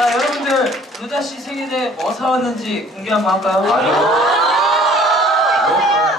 자 여러분들 루다 씨 생일에 뭐 사왔는지 공개 한번 할까요? 아니요.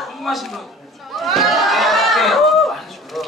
술 마시고. 네, 이렇게 말해줘요.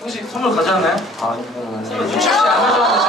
혹시 선물 가져왔나요? 아니요. 선물 없이 안 가져왔는데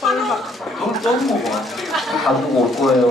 지금. 너무 너무 먹어. 가지고 올 거예요.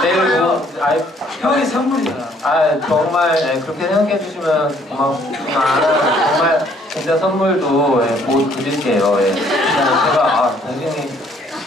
내일 뭐, 아이, 형이 선물이잖아. 아 정말 예, 그렇게 생각해 주시면 고맙지만 정말 진짜 선물도 예, 못 드릴게요. 예. 제가 아 동생이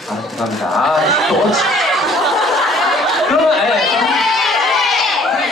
아 죄송합니다. 아또 그러면 예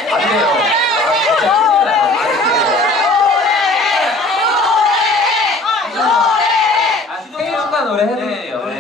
받으래요. 아, 진짜 큰일 나요. 아 생일 축하 노래 해드릴게요. 예.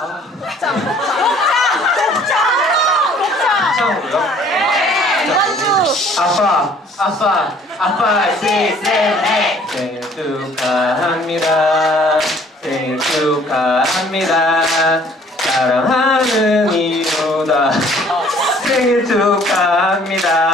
아,唱아빠, 아빠, 아빠, 셋셋넷 생일 축하합니다. 생일 축하합니다. 사랑하는 이루다 생일 축하합니다.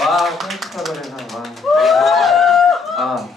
와, 생일 축하 노래상 와. 아,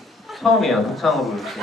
처음이에요. 독창으로 이렇게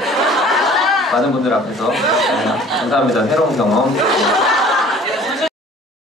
많은 분들 앞에서 네, 감사합니다. 새로운 경험.